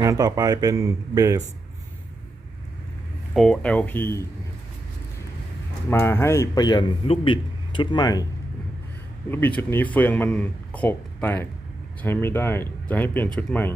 งานต่อไปเป็นเบส OLP มาให้เปลี่ยนลูกบิดชุดใหม่ ลูกบิดชุดนี้เฟืองมันโขกแตกใช้ไม่ได้ จะให้เปลี่ยนชุดใหม่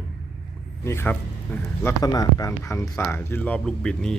นี่ครับ ลักษณะการพันสายที่รอบลูกบิดนี่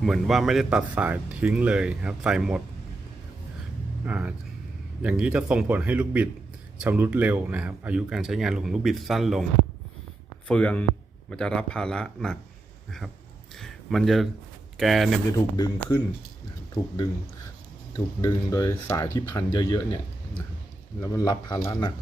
เหมือนว่าไม่ได้ตัดสายทิ้งเลยครับ ใส่หมดออย่างนี้จะส่งผลให้ลูกบิดชำรุดเร็วนะครับ อายุการใช้งานของลูกบิดสั้นลง เฟือง มันจะรับภาระหนักนะครับ มันจะแกนเนี่ยมันจะถูกดึงขึ้น ถูกดึง ถูกดึงโดยสายที่พันเยอะๆเนี่ยแล้วมันรับภาระหนัก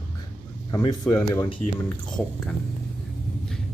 ทำให้เฟืองเนี่ยบางทีมันขบกัน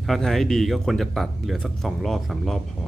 ถ้าจะให้ดีก็ควรจะตัดเหลือสักสองรอบสามรอบพอ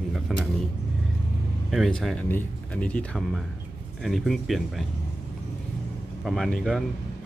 นี่ลักษณะนี้ไม่ใช่อันนี้ อันนี้ที่ทำมา อันนี้เพิ่งเปลี่ยนไป ประมาณนี้ก็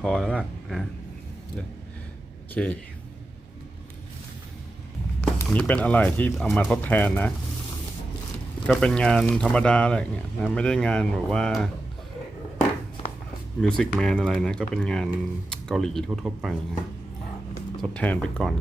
พอแล้วล่ะนะโอเค นี้เป็นอะไรที่เอามาทดแทนนะ ก็เป็นงานธรรมดาแหละเนี่ยนะไม่ได้งานแบบว่ามิวสิกแมนอะไรนะ ก็เป็นงานเกาหลีทั่วๆไปนะทดแทนไปก่อน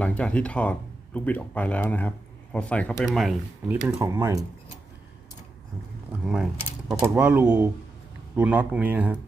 หลังจากที่ถอดลูกบิดออกไปแล้วนะครับ พอใส่เข้าไปใหม่ อันนี้เป็นของใหม่ ของใหม่ ปรากฏว่ารูรูน็อตตรงนี้นะฮะ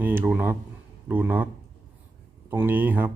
นี่รูน็อตรูน็อตตรงนี้ครับ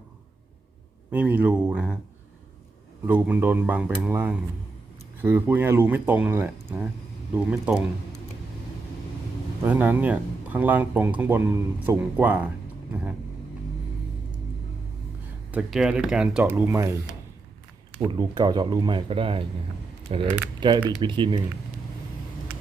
ไม่มีรูนะฮะรูมันโดนบังไปข้างล่าง คือพูดง่ายรูไม่ตรงนั่นแหละนะรูไม่ตรง เพราะฉะนั้นเนี่ยข้างล่างตรงข้างบนมันสูงกว่านะฮะจะแก้ด้วยการเจาะรูใหม่ อุดรูเก่าเจาะรูใหม่ก็ได้นะครับแต่เดี๋ยวแก้อีกวิธีหนึ่ง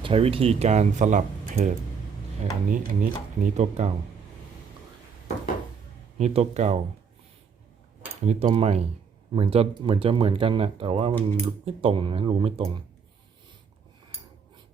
ใช้วิธีการสลับเพจอันนี้อันนี้อันนี้ตัวเก่า นี่ตัวเก่า อันนี้ตัวใหม่ เหมือนจะเหมือนจะเหมือนกันนะแต่ว่ามันไม่ตรงนะรูไม่ตรง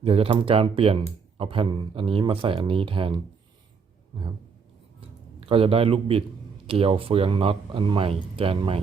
เดี๋ยวจะทำการเปลี่ยนเอาแผ่นอันนี้มาใส่อันนี้แทนนะครับ ก็จะได้ลูกบิดเกลียวเฟืองน็อตอันใหม่ แกนใหม่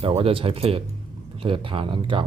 แต่ว่าจะใช้เพลทเพลทฐานอันเก่า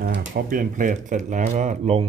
อ่าพอเปลี่ยนเพลทเสร็จแล้วก็ลง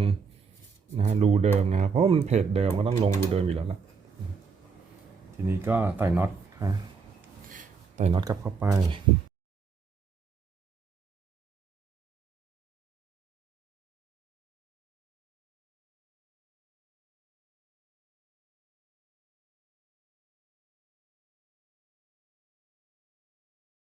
นะฮะรูเดิมนะครับเพราะมันเพลทเดิมก็ต้องลงรูเดิมอยู่แล้วล่ะทีนี้ก็ใส่น็อตฮะใส่น็อตกลับเข้าไป